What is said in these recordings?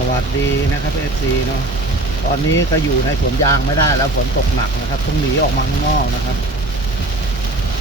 สวัสดีนะครับเอฟซีเนาะตอนนี้ก็อยู่ในสวนยางไม่ได้แล้วฝนตกหนักนะครับต้องหนีออกมาข้างนอกนะครับ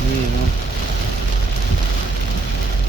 นี่เนาะ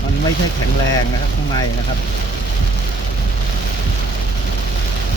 มันไม่ใช่แข็งแรงนะครับข้างในนะครับ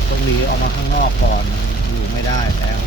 ต้องหนีออกมาข้างนอกก่อนอยู่ไม่ได้แล้ว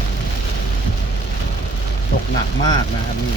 ตกหนักมากนะครับนี่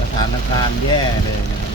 สถานการณ์แย่เลยนะครับ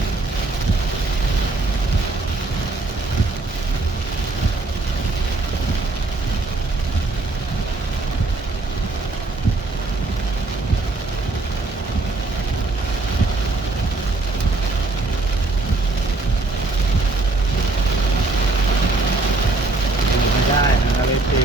อยู่ไม่ได้นะครับเอฟซี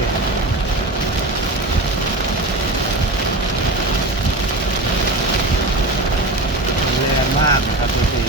แรงมากนะครับเอฟซี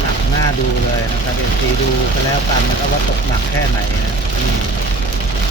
หนักหน้าดูเลย ตีดูกันแล้วกันนะครับว่าตกหนักแค่ไหนนะ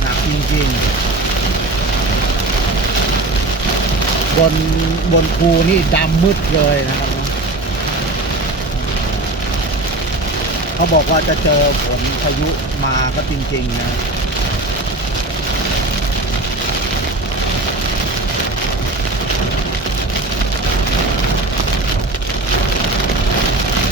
หนักจริงๆบนบนภูนี่ดำมืดเลยนะครับเขาบอกว่าจะเจอฝนพายุมาก็จริงๆนะ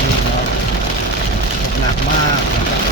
นี่ครับตกหนักมากนะครับ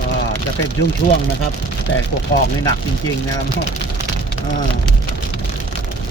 ก็จะเป็น ช่วงๆนะครับ แต่กกอกนี่หนักจริง ๆ นะครับ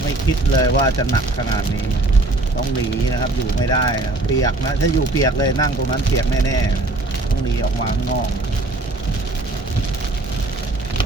ไม่คิดเลยว่าจะหนักขนาดนี้ ต้องหนีนะครับ อยู่ไม่ได้นะเปียกนะ ถ้าอยู่เปียกเลยนั่งตรงนั้นเปียกแน่ๆต้องหนีออกมาข้างนอก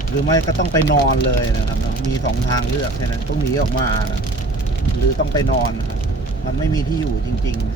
หรือไม่ก็ต้องไปนอนเลยนะครับ มีสองทางเลือกแค่นั้นต้องหนีออกมานะหรือต้องไปนอนนะครับมันไม่มีที่อยู่จริง ๆ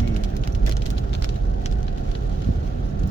นี่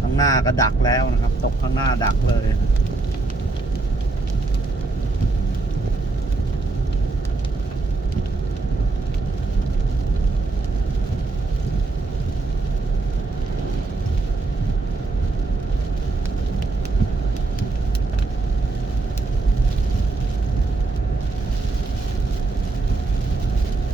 ข้างหน้าก็ดักแล้วนะครับ ตกข้างหน้าดักเลย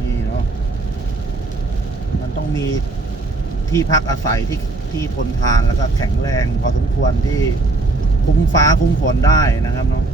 นี่เนาะมันต้องมี ที่พักอาศัยที่ที่ทนทานแล้วก็แข็งแรงพอสมควรที่คุ้มฟ้าคุ้มฝนได้นะครับเนาะ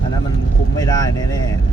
อันนั้นมันคุ้มไม่ได้แน่ๆ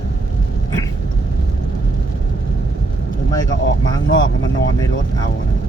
หรือไม่ก็ออกมาข้างนอกแล้วมานอนในรถเอานะ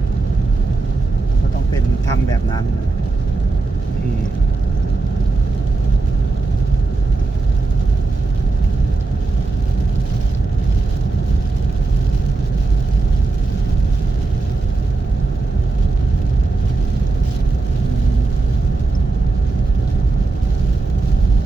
ก็ต้องเป็นทำแบบนั้น อืม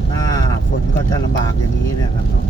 หน้าฝนก็จะลำบากอย่างนี้เนะครับเนาะ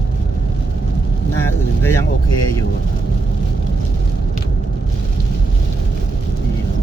หน้าอื่นก็ยังโอยู่ครับนี่เนาะ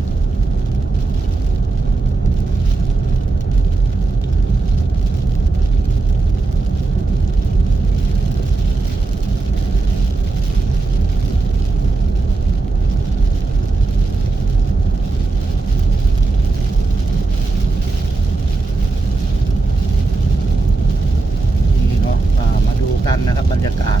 นี่เนาะอ่ามาดูกันนะครับ บรรยากาศ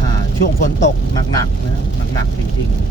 อ่า ช่วง ฝนตกหนักๆนะหนักๆจริงๆ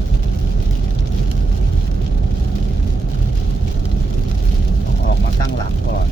ต้องออกมาตั้งหลักก่อน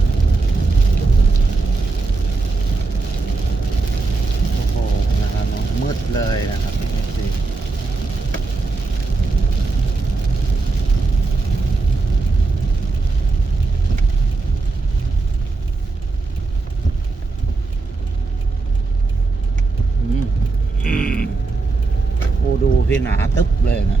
ที่หนาตึ๊บเลยนะ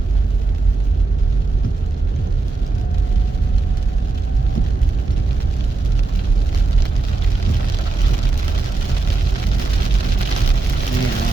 นี่นะ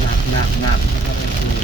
หนักหนักหนักนะครับเป็นคือ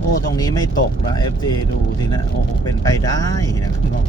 โอ้ตรง นี้ไม่ตกนะ FJ ดูสินะ โอ้โห เป็นไปได้นะครับ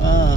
เออ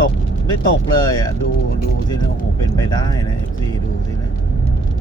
ตกไม่ตกเลยอะ ดูดูสินะ โอ้โห เป็นไปได้นะ FC ดูสินะ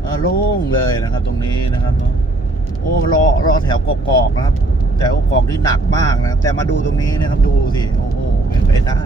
เออโล่งเลยนะครับ ตรงนี้นะครับเนาะโอ้รอรอแถวกกอกนะครับ แถวกกอกที่หนักมากนะแต่มาดูตรงนี้นะครับ ดูสิโอ้โหเป็นไปได้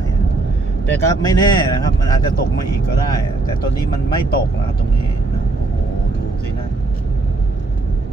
แต่ครับไม่แน่นะครับ มันอาจจะตกมาอีกก็ได้ แต่ตอนนี้มันไม่ตกนะครับตรงนี้นะโอ้โหดูสินะ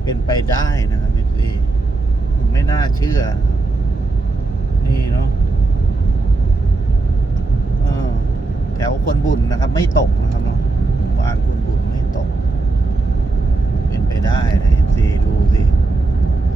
เป็นไปได้นะครับ ไม่น่าเชื่อ นี่เนาะแถวคนบุญนะครับ ไม่ตกนะครับเนาะบ้านคนบุญไม่ตก เป็นไปได้นะพี่ซีดูสิ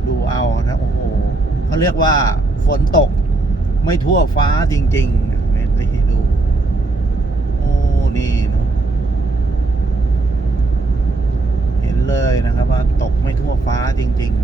ดูเอานะโอ้โหเขาเรียกว่าฝนตก ไม่ทั่วฟ้าจริงๆนะพี่ซีดูโอ้นี่เนาะเห็นเลยนะครับ ว่าตกไม่ทั่วฟ้าจริง ๆ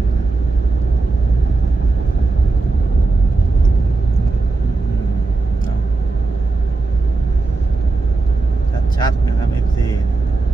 อืมเนาะชัดๆนะครับ FC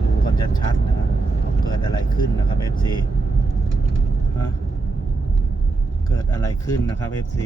ดูกันชัดๆนะครับว่าเกิดอะไรขึ้นนะครับ FC ฮะเกิดอะไร ขึ้นนะครับ FC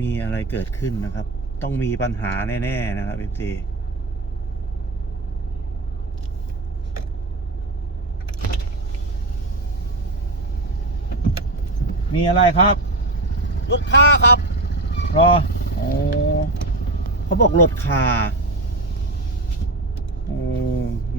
มีอะไรเกิดขึ้นนะครับ ต้องมีปัญหาแน่ ๆ นะครับ FC มีอะไรครับรถค่าครับ รอ โอ้เขาบอกรถคาโอ้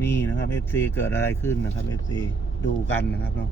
นี่นะครับ FC เกิดอะไรขึ้นนะครับ FC ดูกันนะครับเนาะ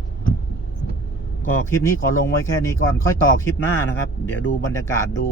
ก็คลิปนี้ขอลงไว้แค่นี้ก่อน ค่อยต่อคลิปหน้านะครับ เดี๋ยวดูบรรยากาศดู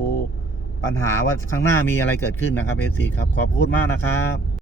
ปัญหาว่าข้างหน้ามีอะไรเกิดขึ้นนะครับเอซีครับ ขอบคุณมากนะครับ